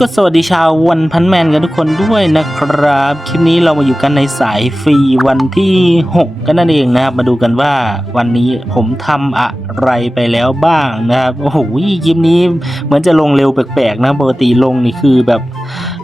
ก็สวัสดีชาววันพันแมนกันทุกคนด้วยนะครับ คลิปนี้เรามาอยู่กันในสายฟรีวันที่ 6 กันนั่นเองนะครับ มาดูกันว่าวันนี้ผมทำอะไรไปแล้วบ้างนะครับ โอ้โหคลิปนี้เหมือนจะลงเร็วแปลกๆนะ ปกติลงนี่คือแบบ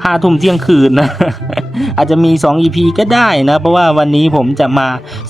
ห้าทุ่มเที่ยงคืนนะ อาจจะมี 2 EP ก็ได้นะ เพราะว่าวันนี้ผมจะมา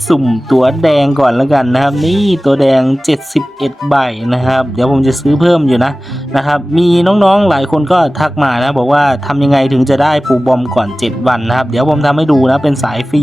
สุ่มตัวแดงก่อนแล้วกันนะครับ นี่ตัวแดง 71 ใบนะครับ เดี๋ยวผมจะซื้อเพิ่มอยู่นะนะครับ มีน้องๆหลายคนก็ทักมานะบอกว่าทำยังไงถึงจะได้ปูบอมก่อน 7 วันนะครับ เดี๋ยวผมทำให้ดูนะเป็นสายฟรี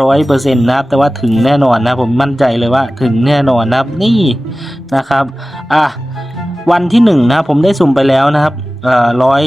ร้อยเปอร์เซ็นต์นะครับ แต่ว่าถึงแน่นอนนะผมมั่นใจเลยว่าถึงแน่นอนนะครับนี่นะครับอะ วันที่หนึ่งนะครับผมได้สุ่มไปแล้วนะครับเอ่อร้อย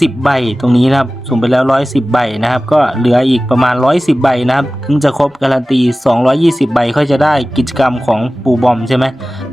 สิบใบตรงนี้นะครับ สุ่มไปแล้วร้อยสิบใบนะครับ ก็เหลืออีกประมาณร้อยสิบใบนะครับถึงจะครบการันตีสองร้อยี่สิบใบค่อยจะได้กิจกรรมของปูบอมใช่ไหม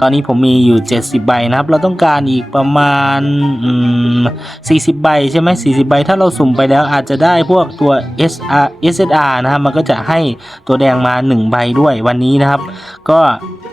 ตอนนี้ผมมีอยู่70ใบนะครับ เราต้องการอีกประมาณอืม40ใบใช่ไหม40ใบถ้าเราสุ่มไปแล้วอาจจะได้พวกตัว SR SSR นะครับมันก็จะให้ตัวแดงมา1ใบด้วยวันนี้นะครับ ก็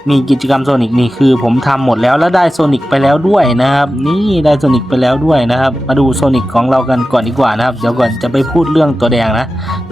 มีกิจกรรมโซนิกนี่คือผมทำหมดแล้วแล้วได้โซนิกไปแล้วด้วยนะครับ นี่ได้โซนิกไปแล้วด้วยนะครับ มาดูโซนิกของเรากันก่อนดีกว่านะครับ เดี๋ยวก่อนจะไปพูดเรื่องตัวแดงนะ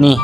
นี่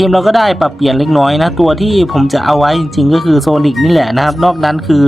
ทีมเราก็ได้ปรับเปลี่ยนเล็กน้อยนะ ตัวที่ผมจะเอาไว้จริงๆ ก็คือโซนิกนี่แหละนะครับ นอกนั้นคือ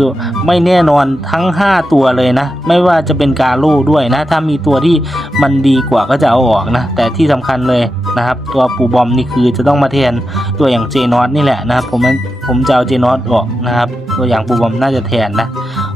ไม่แน่นอนทั้ง 5 ตัวเลยนะ ไม่ว่าจะเป็นกาโร่ด้วยนะ ถ้ามีตัวที่มันดีกว่าก็จะเอาออกนะ แต่ที่สำคัญเลยนะครับ ตัวปูบอมนี่คือจะต้องมาแทนตัวอย่างเจนอตนี่แหละนะครับ ผมผมจะเอาเจนอตออกนะครับ ตัวอย่างปูบอมน่าจะแทนนะ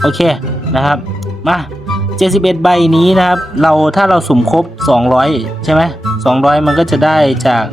โอเคนะครับ มา71ใบนี้นะครับ เราถ้าเราสุ่มครบ 200 ใช่ไหม200 มันก็จะได้จาก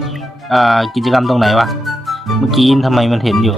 อ่ากิจกรรมตรงไหนวะ เมื่อกี้ทำไมมันเห็นอยู่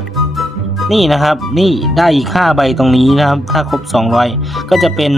นี่นะครับ นี่ได้อีก5ใบตรงนี้นะครับ ถ้าครบ 200 ก็จะเป็น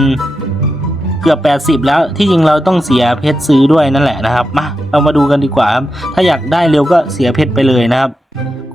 เกือบ 80 แล้วที่จริงเราต้องเสียเพชรซื้อด้วยนั่นแหละนะครับมาเรามาดูกันดีกว่าครับถ้าอยากได้เร็วก็เสียเพชรไปเลยนะครับ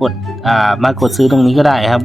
กดอ่ามากดซื้อตรงนี้ก็ได้ครับ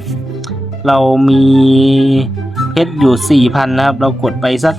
เรามีเพชรอยู่ 4,000 นะครับ เรากดไปสัก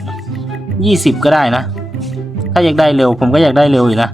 20 ก็ได้นะ ถ้าอยากได้เร็วผมก็อยากได้เร็วอยู่นะ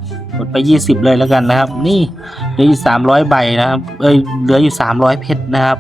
ไป 20 เลยแล้วกันนะครับ นี่เหลืออยู่ 300 ใบนะครับ เอ้ยเหลืออยู่ 300 เพชรนะครับ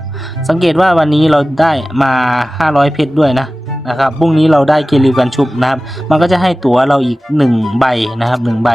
สังเกตว่าวันนี้เราได้มา 500 เพชรด้วยนะนะครับพรุ่งนี้เราได้เกลิวกันชุบนะครับ มันก็จะให้ตั๋วเราอีก 1 ใบนะครับ 1 ใบ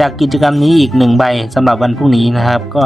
จากกิจกรรมนี้อีก 1 ใบสำหรับวันพรุ่งนี้นะครับ ก็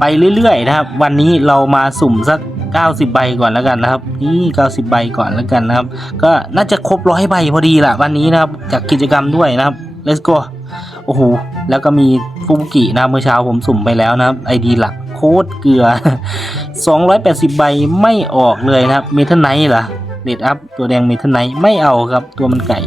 ไปเรื่อยๆนะครับ วันนี้เรามาสุ่มสัก 90 ใบก่อนแล้วกันนะครับ นี่90 ใบก่อนแล้วกันนะครับ ก็น่าจะครบร้อยใบพอดีละวันนี้นะครับ จากกิจกรรมด้วยนะครับ let's go โอ้โห แล้วก็มีฟูบุกินะเมื่อเช้าผมสุ่มไปแล้วนะครับไอดีหลักโคตรเกลือ 280 ใบไม่ออกเลยนะครับเมทัลไนท์เหรอเดดอัพตัวแดงเมทัลไนท์ไม่เอาครับตัวมันไก่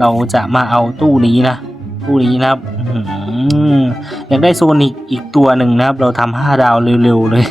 เราจะมาเอาตู้นี้นะ ตู้นี้นะครับอื้อหืออยากได้โซนิกอีกตัวหนึ่งนะครับ เราทำห้าดาวเร็วๆเลย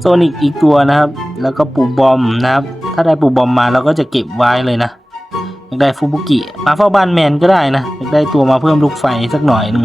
โซนิกอีกตัวนะครับ แล้วก็ปูบอมนะครับ ถ้าได้ปูบอมมาเราก็จะเก็บไว้เลยนะ อยากได้ฟูบุกิมาเฝ้าบ้านแมนก็ได้นะอยากได้ตัวมาเพิ่มลูกไฟสักหน่อยนึง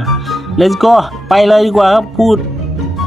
let's go ไปเลยดีกว่าครับพูด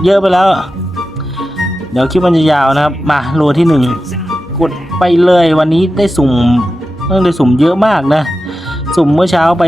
เยอะไปแล้ว เดี๋ยวคลิปมันจะยาวนะครับ มาโลที่หนึ่งกดไปเลยวันนี้ได้สุ่มต้องได้สุ่มเยอะมากนะ สุ่มเมื่อเช้าไป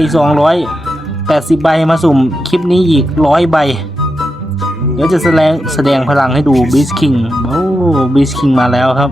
280 ใบมาสุ่มคลิปนี้อีกร้อยใบ เดี๋ยวจะแสดงแสดงพลังให้ดูบิสคิงโอ้บิสคิงมาแล้วครับ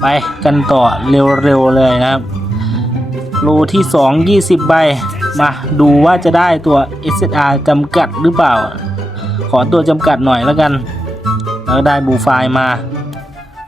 ไปกันต่อเร็วๆเลยนะครับโลที่ 2 20 ใบ มาดูว่าจะได้ตัว SSR จำกัดหรือเปล่า ขอตัวจำกัดหน่อยแล้วกัน แล้วได้บูไฟมา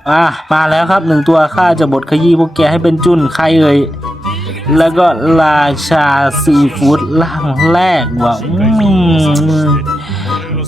อะ มาแล้วครับหนึ่งตัวข้าจะบดขยี้พวกแกให้เป็นจุนใครเอ่ยแล้วก็ราชาซีฟู้ดล่างแรกว่ะ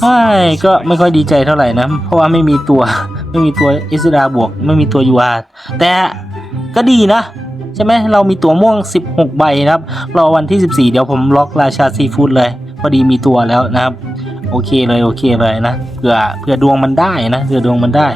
อืมไอ้ก็ไม่ค่อยดีใจเท่าไหร่นะ เพราะว่าไม่มีตัว ไม่มีตัวเอสดาบวก ไม่มีตัวยูอาแต่ก็ดีนะ ใช่ไหมเรามีตัวม่วง 16 ใบนะครับรอวันที่ 14 เดี๋ยวผมล็อกราชาซีฟู้ดเลยพอดีมีตัวแล้วนะครับ โอเคเลยโอเคเลยนะเผื่อเผื่อดวงมันได้นะเผื่อดวงมันได้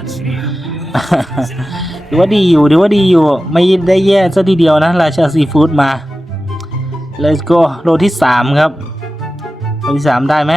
ถือว่าดีอยู่ถือว่าดีอยู่ ไม่ได้แย่ซะทีเดียวนะ ราชาซีฟู้ดมา let's go โลที่ 3 ครับโลที่ 3 ได้ไหม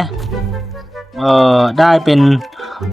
เอ่อได้เป็น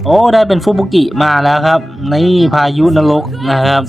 โอ้ได้เป็นฟูบุกิมาแล้วครับนี่พายุนรกนะครับ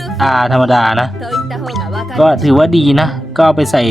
SR ธรรมดานะ ก็ถือว่าดีนะ ก็ไปใส่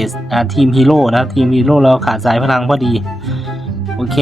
ทีมฮีโร่นะ ทีมฮีโร่เราขาดสายพลังพอดี โอเค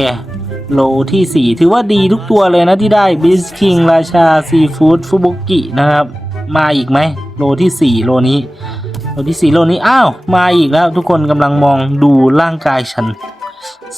โลที่ 4 ถือว่าดีทุกตัวเลยนะที่ได้บิสคิงราชาซีฟู้ดฟูบุกินะครับ มาอีกไหม โลที่ 4 โลนี้ตัวที่สี่โลนี้ อ้าว มาอีกแล้วทุกคนกำลังมองดูร่างกายฉัน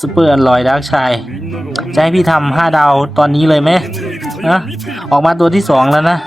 ซูเปอร์อลอยดักชายจะให้พี่ทำห้าดาวตอนนี้เลยไหมนะออกมาตัวที่สองแล้วนะ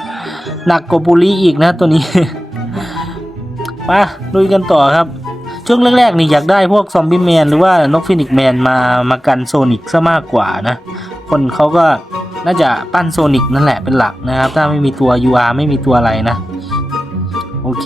หนักกว่าบุรีอีกนะตัวนี้ มาลุยกันต่อครับ ช่วงแรกๆนี่อยากได้พวกซอมบี้แมนหรือว่านกฟินิกแมนมามากันโซนิกซะมากกว่านะ คนเขาก็น่าจะปั้นโซนิกนั่นแหละเป็นหลักนะครับ ถ้าไม่มีตัว UR ไม่มีตัวอะไรนะ โอเค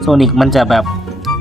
โซนิกมันจะแบบ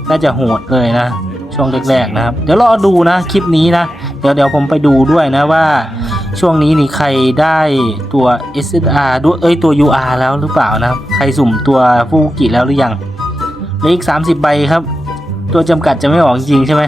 น่าจะโหดเลยนะ ช่วงแรกๆนะครับ เดี๋ยวรอดูนะคลิปนี้นะ เดี๋ยวเดี๋ยวผมไปดูด้วยนะว่า ช่วงนี้นี่ใครได้ตัว SSR ด้วยเอ้ยตัว UR แล้วหรือเปล่านะครับ ใครสุ่มตัวฟูกิแล้วหรือยังเหลืออีก 30 ใบครับ ตัวจำกัดจะไม่ออกจริงใช่ไหม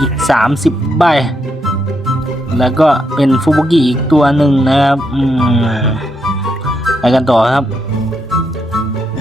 อีก 30 ใบ แล้วก็เป็นฟูบุกิอีกตัวหนึ่งนะครับ อืมไปกันต่อครับ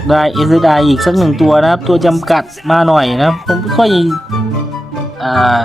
ได้เอสไดอีกสักหนึ่งตัวนะครับ ตัวจำกัดมาหน่อยนะครับ ผมไม่ค่อยอ่า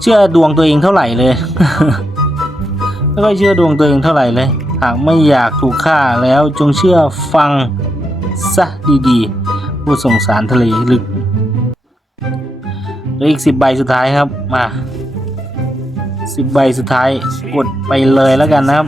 เชื่อดวงตัวเองเท่าไหร่เลยไม่ค่อยเชื่อดวงตัวเองเท่าไหร่เลยหากไม่อยากถูกฆ่าแล้วจงเชื่อฟังซะดีๆ ผู้ส่งสารทะเลลึกเหลืออีกสิบใบสุดท้ายครับมาสิบใบสุดท้ายกดไปเลยแล้วกันนะครับ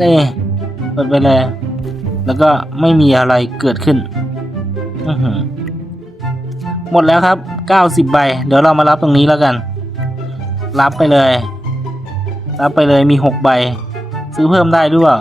นี่กดไปเลย แล้วก็ไม่มีอะไรเกิดขึ้นอื้อหือหมดแล้วครับ 90 ใบ เดี๋ยวเรามารับตรงนี้แล้วกัน รับไปเลย รับไปเลยมี 6 ใบ ซื้อเพิ่มได้ด้วยเปล่า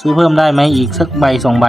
ซื้อเพิ่มได้ไหมอีกสักใบสองใบ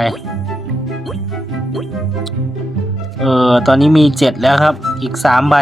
เออตอนนี้มี 7 แล้วครับ อีก 3 ใบ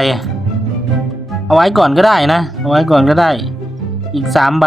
เอาไว้ก่อนก็ได้นะ เอาไว้ก่อนก็ได้ อีก 3 ใบ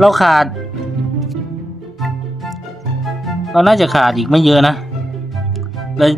เราขาด เราน่าจะขาดอีกไม่เยอะนะเลย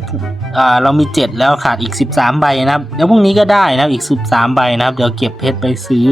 อ่าเรามีเจ็ดแล้วขาดอีกสิบสามใบนะครับ เดี๋ยวพรุ่งนี้ก็ได้นะครับอีกสิบสามใบนะครับ เดี๋ยวเก็บเพชรไปซื้อ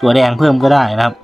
ตัวแดงเพิ่มก็ได้นะครับ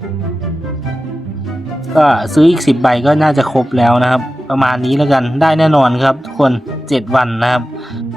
ก็ซื้ออีกสิบใบก็น่าจะครบแล้วนะครับ ประมาณนี้แล้วกันได้แน่นอนครับทุกคนเจ็ดวันนะครับ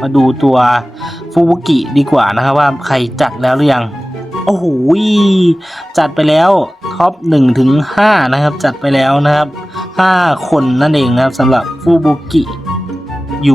มาดูตัวฟูบุกิดีกว่านะครับว่าใครจัดแล้วหรือยัง โอ้โหจัดไปแล้วท็อปหนึ่งถึงห้านะครับ จัดไปแล้วนะครับห้าคนนั่นเองนะครับสำหรับฟูบุกิ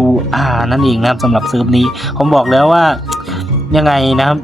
UR นั่นเองนะครับสำหรับเซิร์ฟนี้ ผมบอกแล้วว่ายังไงนะครับ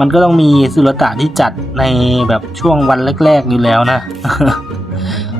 มันก็ต้องมีสุลต่านที่จัดในแบบช่วงวันแรกๆอยู่แล้วนะ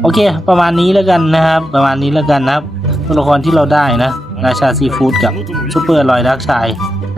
โอเค ประมาณนี้แล้วกันนะครับ ประมาณนี้แล้วกันนะครับตัวละครที่เราได้นะราชาซีฟู้ดกับซูเปอร์ลอยดักชาย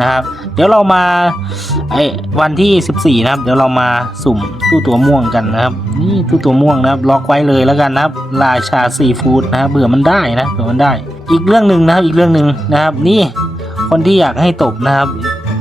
นะครับ ดี๋ยวเรามาไอ้วันที่ 14 นะครับ เดี๋ยวเรามาสุ่มตู้ตัวม่วงกันนะครับ นี่ตู้ตัวม่วงนะครับล็อกไว้เลยแล้วกันนะครับราชาซีฟู้ดนะครับเบื่อมันได้นะเบื่อมันได้ อีกเรื่องหนึ่งนะครับอีกเรื่องหนึ่งนะครับ นี่คนที่อยากให้ตบนะครับ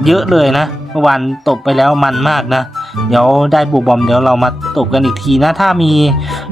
เยอะเลยนะเมื่อวานตบไปแล้วมันมากนะเดี๋ยวได้บูบอมเดี๋ยวเรามาตบกันอีกทีนะถ้ามี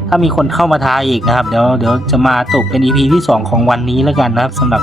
ถ้ามีคนเข้ามาท้าอีกนะครับ เดี๋ยวเดี๋ยวจะมาตบเป็น EP ที่ 2 ของวันนี้แล้วกันนะครับสำหรับ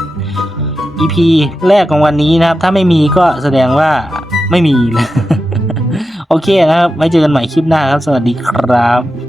EP แรกของวันนี้นะครับ ถ้าไม่มีก็แสดงว่าไม่มี โอเคนะครับ ไว้เจอกันใหม่คลิปหน้าครับ สวัสดีครับ